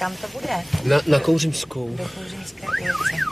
kam to bude? Na, na Kouřimskou. Do Kouřínské ulice.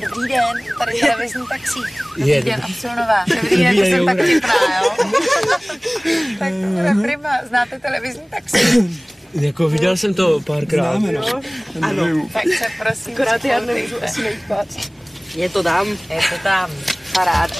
Dobrý den, tady televizní taxík. Dobrý Je, den. Absolnová. Dobrý den, to je, jsem tak dobrý. vtipná, jo? tak to bude prima. Znáte televizní taxík? Jako viděl jsem to párkrát. Známe, no. Ano. Tak se prosím Akorát já nemůžu asi najít pás. Je to tam. Je to tam. Paráda.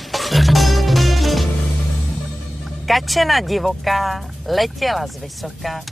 Kačena divoká letěla z vysoka,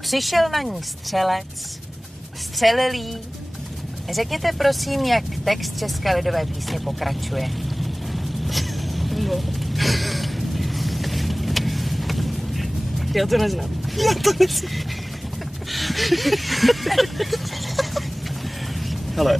přišel na ní střelec, střelil jí. Řekněte prosím, jak text České lidové písně pokračuje. Já to neznám. Hele,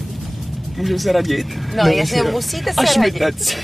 můžu se radit? No, jestli musíte se Až mi radit.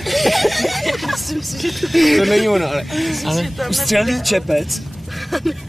si, že to, To není ono, ale, ale Ustřelí čepec,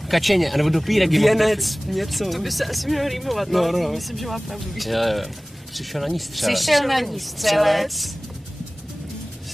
kačeně, anebo dopírek. je věnec, něco. to by se asi mělo rýmovat. No, No, no. Myslím, že má pravdu. Jo, jo. Přišel na ní střelec. Přišel na ní střelec,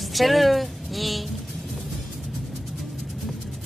střelil jí.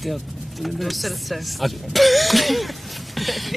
Tyjo, to nebude... Do srdce. A...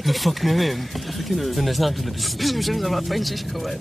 no fakt nevím. Taky nevím. To neznám tuhle písničku. Můžeme zavolat paní Češkové.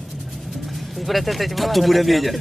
Budete teď A volat. to bude vědět.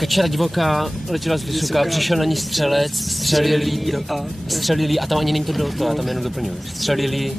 Kačera divoká letěla z vysoká, Vysoká. přišel na ní střelec, střelil jí, A tam ani není to do toho, já tam jenom doplňuji. Střelil jí,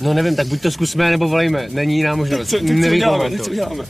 No nevím, tak buď to zkusme, nebo volejme. Není jiná možnost. co, tak co Nevím, uděláme, tak co uděláme?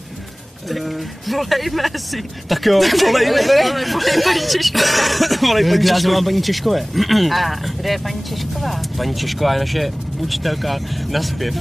Volejme si. Tak jo. Volej, Volej, volej paní Češkové. volej, paní Já Češko. mám paní Češkové. A kde je paní Češková? Paní Češková je naše učitelka na zpěv.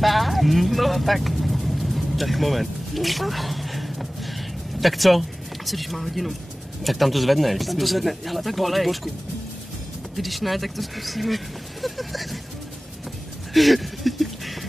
Fakt? No tak Tak moment. Tak co? Co když má hodinu? Tak tam to zvedne. Tam to zvedne. Hele, Tak pojď, volej. Božku. Když ne, tak to zkusíme.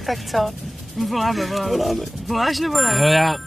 Tak co? Voláme, voláme. Voláme. Voláš nebo ne? Hele, já...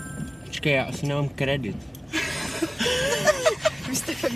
Počkej, já asi nemám kredit. Vy jste fakt.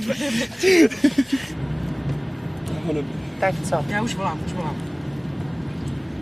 Tak co? Já už volám, už volám.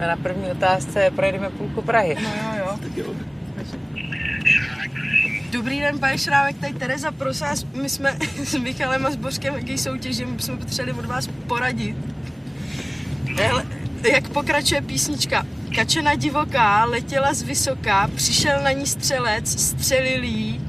A na první otázce projedeme půlku Prahy. No jo, jo. Tak jo. Dobrý den, pane Šrávek, tady Tereza, prosím vás, my jsme s Michalem a s Božkem jaký soutěži, my jsme potřebovali od vás poradit. Hele, jak pokračuje písnička? Kačena divoká letěla z vysoká, přišel na ní střelec, střelil jí.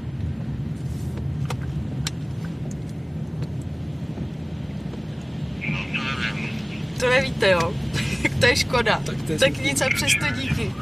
To nevíte, jo? Tak to je škoda. Tak to je tak nic a přesto díky.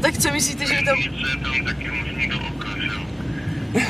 A tak co myslíte, že tam...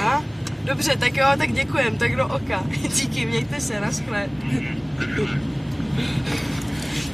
A? Dobře, tak jo, tak děkujem, tak do oka. Díky, mějte se, naschle.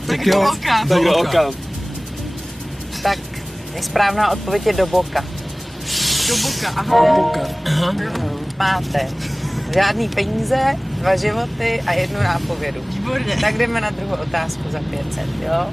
Tak do oka. Tak do oka. Tak správná odpověď je do boka. Do boka, aha. Boka. Máte žádný peníze, dva životy a jednu nápovědu. Výborně. Tak jdeme na druhou otázku za 500, jo?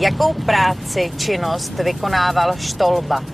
Jakou práci, činnost vykonával Štolba?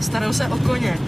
Staral se o koně.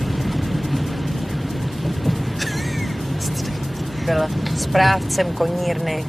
Byl správcem konírny,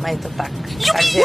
mají to tak. Takže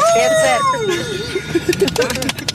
500.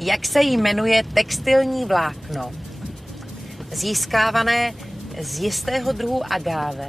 Jak se jmenuje textilní vlákno, získávané z jistého druhu agáve,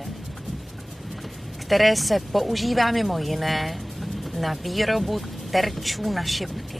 které se používá mimo jiné na výrobu terčů na šipky?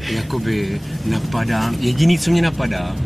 Jakoby napadá, jediný, co mě napadá,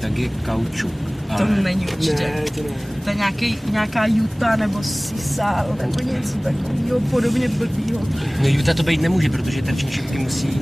tak je kaučuk. To Ale není určitě. Ne, to ne. To je nějaký, nějaká juta nebo sisal nebo něco takového podobně blbýho. no Juta to být nemůže, protože terční šipky musí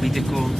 být jako...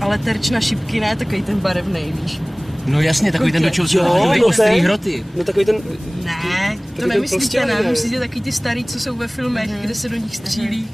Ale terč na šipky ne, takový ten barevný, víš. No jasně, takový ten, do čeho Jo, jsou takový no ostrý ten- hroty. No takový ten... Ne, to nemyslíte, prostě ne, ne. myslíte taky ty starý, co jsou ve filmech, kde se do nich střílí.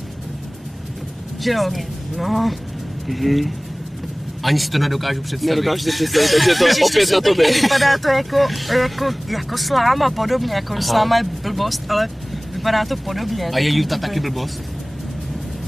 Že jo? No, Mhm. Ani si to nedokážu představit. Nedokážu si představit, takže to Ježiš, opět jsou na tobě. Vypadá to jako, jako, jako sláma podobně, jako Aha. sláma je blbost, ale vypadá to podobně. A je typ- taky blbost?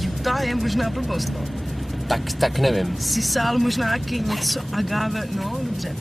Juta je možná blbost, no. Tak, tak nevím. Sisál možná taky něco agave, no dobře.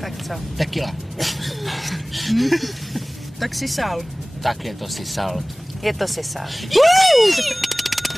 Tak co? Tequila. Tak sisál. Tak je to sisal. Je to sisal.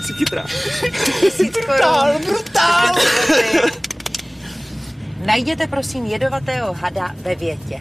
Jsi chytrá. Korun. Brutál, Najděte prosím jedovatého hada ve větě.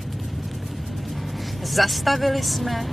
Zastavili jsme,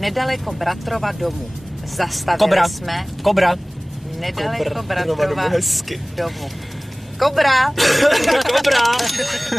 nedaleko Bratrova domu. Zastavili Kobra. jsme Kobra. Nedaleko Kobra, Bratrova domu hezky. domu. Kobra Kobra.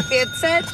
500.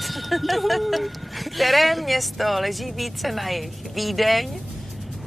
Které město leží více na jih? Vídeň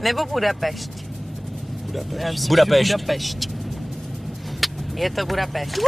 nebo Budapešť? Myslím, Budapešť. že Budapešť. Je to Budapešť.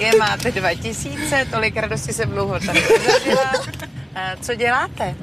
Je máte 2000, tolik radosti jsem dlouho tady nezažila. Co děláte?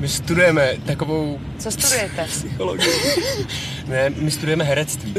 My studujeme takovou... Co studujete? Psychologie. Ne, my studujeme herectví.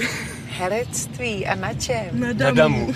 Herectví a na čem? Na Na damu.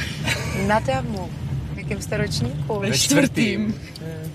Na damu. V jakém jste ročníku? Ve čtvrtým.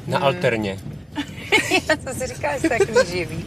Na alterně. Co si říkáš, jste takový živý.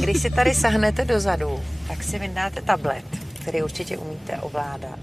Když si tady sahnete dozadu, tak si vyndáte tablet, který určitě umíte ovládat.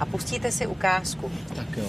A pustíte si ukázku. Tak jo.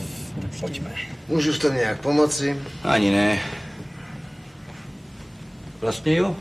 Můžu to nějak pomoci? Ani ne. Vlastně jo.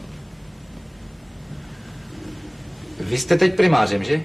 Vy jste teď primářem, že?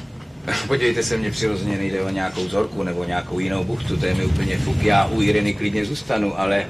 Podívejte se, mě přirozeně nejde o nějakou zorku nebo nějakou jinou buchtu, to je mi úplně fuk. Já u Ireny klidně zůstanu, ale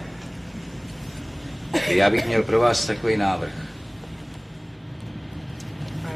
já bych měl pro vás takový návrh.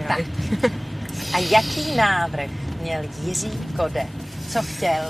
Tak. A jaký návrh měl Jiří Kode? Co chtěl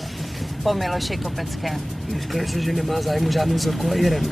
po Miloši Kopeckém? Říkal se, že nemá zájem o žádnou zorku a Irenu.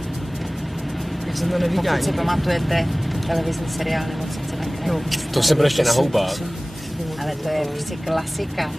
Já jsem to neviděla. Pokud si pamatujete televizní seriál Nemocnice na kraji. No, To se bude ještě na houbách. Ale to je prostě klasika.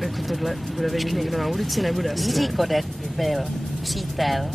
jako tohle bude vědět někdo na ulici, nebude asi. Jiří ne? Kodet byl přítel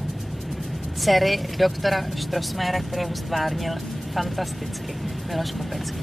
dcery doktora Štrosmajera, kterého stvárnil fantasticky Miloš Kopecký.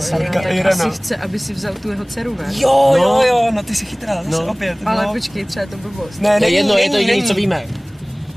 Sarka tak Irena. asi chce, aby si vzal tu jeho dceru, ne? Jo, jo, jo, no ty jsi chytrá, zase No. opět. Ale no. počkej, třeba je to blbost. Ne, je není, jedno, je to jediné, co víme.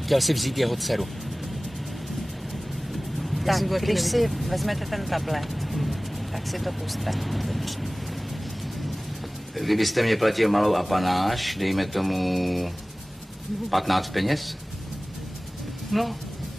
Chtěl si vzít jeho dceru. Tak když si vezmete ten tablet, tak si to puste. Kdybyste mě platil malou apanáž, dejme tomu 15 peněz? No,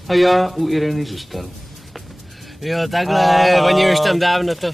a já u Ireny zůstanu. Jo, takhle, oni už tam dávno to...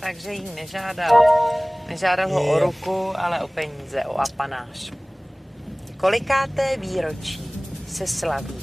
Takže jí nežádal. Nežádal ho o ruku, ale o peníze, o apanáž. Kolikáté výročí se slaví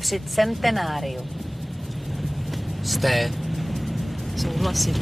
při centenáriu? Jste. Souhlasím.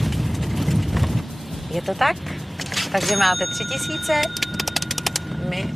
Je to tak? Takže máte tři tisíce. My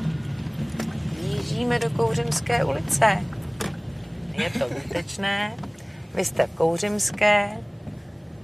výjíždíme do Kouřimské ulice. Je to výtečné. Vy jste v Kouřimské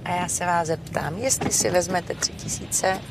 a já se vás zeptám, jestli si vezmete tři tisíce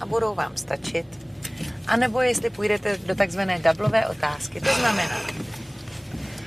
a budou vám stačit, anebo jestli půjdete do takzvané doublové otázky. To znamená,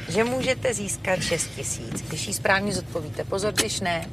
že můžete získat 6 tisíc, když ji správně zodpovíte. Pozor, když ne,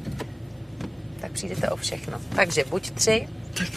tak přijdete o všechno. Takže buď tři,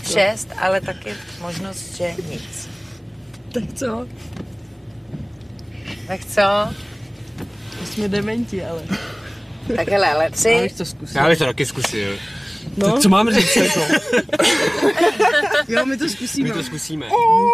šest, ale taky možnost, že nic. Tak co? Tak co? My jsme dementi, ale. Tak hele, ale Já tři, bych to zkusil. Já bych to taky zkusil. No, Co mám říct jako? jo, my to zkusíme. My to zkusíme.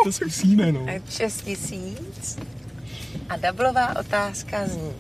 to zkusíme, no. šest tisíc a doublová otázka zní.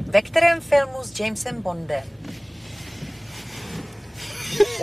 Ve kterém filmu s Jamesem Bondem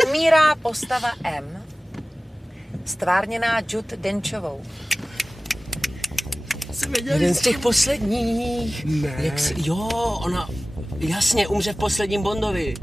umírá postava M, stvárněná Jude Denchovou? Jsem věděl, Jeden z těch posledních. Ne. Jak se, jo, ona jasně umře v posledním Bondovi.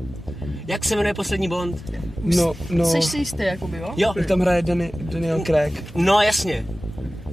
Jak se jmenuje poslední Bond? No, no. Jsi si jistý, jakoby, jo? Jo, tam hraje Danny, Daniel Craig. no jasně.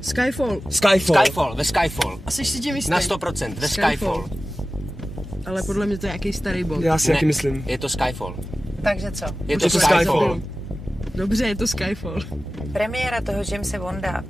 Skyfall. Skyfall. Skyfall, ve Skyfall. A jsi si tím jistý? Na 100%, ve Skyfall. Skyfall. Ale podle mě to je nějaký starý bod. Já si Ne, taky myslím. Je to Skyfall. Takže co? Je to Je to Skyfall. Skyfall. Dobře, je to Skyfall. Premiéra toho Jamesa Bonda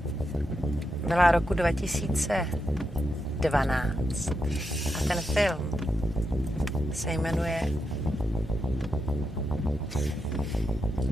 byla roku 2012 a ten film se jmenuje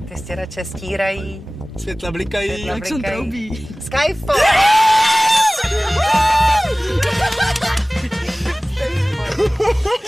Ty stěrače stírají, Světla blikají. světla Jak jsem blikají. troubí. Skyfall!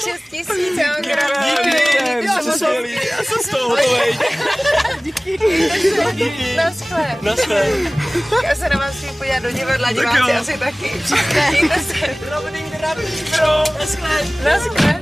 Šest tisíc, já vám Díky, jste skvělý, já jsem z toho hotovej. Naschle. Naschle. Já se na vás chci podívat do divadla, diváci asi taky. Mějte se. Naschle.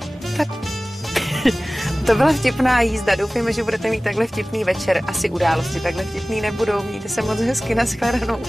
To byla vtipná jízda. Doufujeme, že budete mít takhle vtipný večer. Asi události takhle vtipný nebudou. Mějte se moc hezky, nashledanou.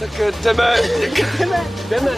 Tak jdeme. Jdeme. Jdeme.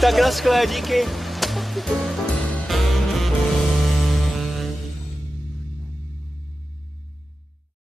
Tak na díky.